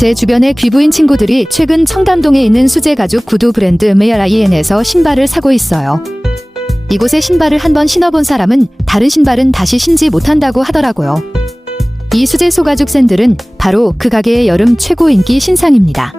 제 주변의 귀부인 친구들이 최근 청담동에 있는 수제 가죽 구두 브랜드 메아라이엔에서 신발을 사고 있어요. 이곳의 신발을 한번 신어본 사람은 다른 신발은 다시 신지 못한다고 하더라고요. 이 수제 소가죽 샌들은 바로 그 가게의 여름 최고 인기 신상입니다.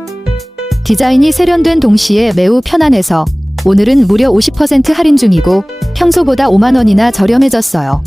디자인이 세련된 동시에 매우 편안해서 오늘은 무려 50% 할인 중이고 평소보다 5만 원이나 저렴해졌어요.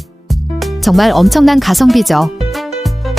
정말 엄청난 가성비죠.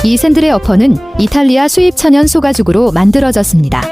이 샌들의 어퍼는 이탈리아 수입 천연 소가죽으로 만들어졌습니다.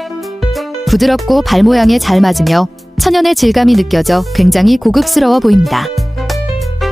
부드럽고 발 모양에 잘 맞으며 천연의 질감이 느껴져 굉장히 고급스러워 보입니다.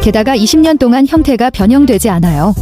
게다가 20년 동안 형태가 변형되지 않아요.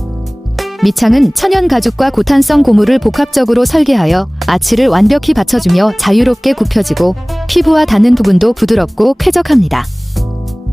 밑창은 천연 가죽과 고탄성 고무를 복합적으로 설계하여 아치를 완벽히 받쳐주며 자유롭게 굽혀지고 피부와 닿는 부분도 부드럽고 쾌적합니다.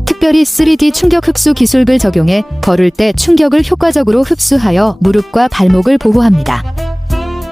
특별히 3D 충격 흡수 기술을 적용해 걸을 때 충격을 효과적으로 흡수하여 무릎과 발목을 보호합니다.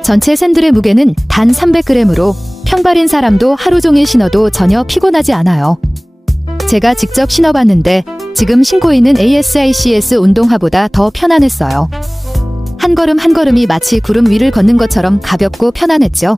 전체 샌들의 무게는 단 300g으로 평발인 사람도 하루 종일 신어도 전혀 피곤하지 않아요. 제가 직접 신어봤는데 지금 신고 있는 ASICS 운동화보다 더 편안했어요. 한 걸음 한 걸음이 마치 구름 위를 걷는 것처럼 가볍고 편안했죠.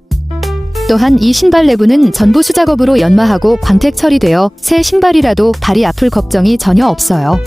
또한 이 신발 내부는 전부 수작업으로 연마하고 광택 처리되어 새 신발이라도 발이 아플 걱정이 전혀 없어요.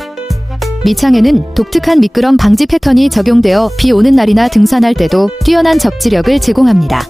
밑창에는 독특한 미끄럼 방지 패턴이 적용되어 비 오는 날이나 등산할 때도 뛰어난 접지력을 제공합니다.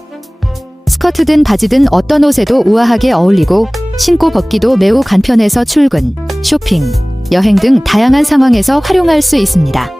스커트든 바지든 어떤 옷에도 우아하게 어울리고 신고 벗기도 매우 간편해서 출근, 쇼핑, 여행 등 다양한 상황에서 활용할 수 있습니다.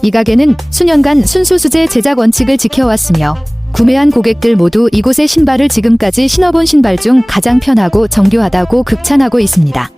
이 가게는 수년간 순수 수제 제작 원칙을 지켜왔으며 구매한 고객들 모두 이곳의 신발을 지금까지 신어본 신발 중 가장 편하고 정교하다고 극찬하고 있습니다.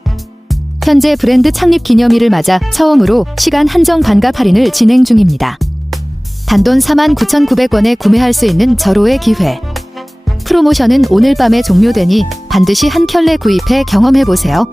현재 브랜드 창립 기념일을 맞아 처음으로 시간 한정 반값 할인을 진행 중입니다. 단돈 49,900원에 구매할 수 있는 절호의 기회. 프로모션은 오늘 밤에 종료되니 반드시 한 켤레 구입해 경험해보세요.